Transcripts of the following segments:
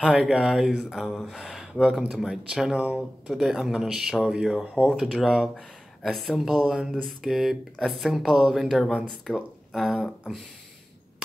Hi guys, uh, welcome to my channel. Today I'm gonna show you how to draw a simple landscape, a simple winter landscape. Uh, um,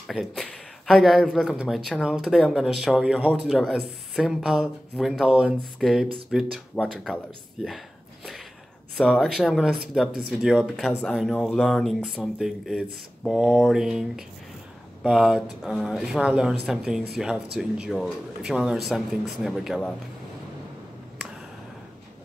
okay, hi guys, welcome to my channel. Today I'm gonna show you how to draw a simple winter landscapes with watercolors. Yeah. So actually I'm gonna speed up this video because I know learning something is boring but uh, if you want to learn some things you have to endure. If you want to learn some things never give up.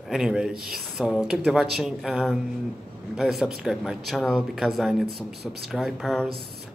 Anyway so keep the watching and please subscribe my channel because i need some subscribers.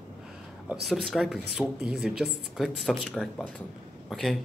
Uh, subscribing so easy. Just click the subscribe button okay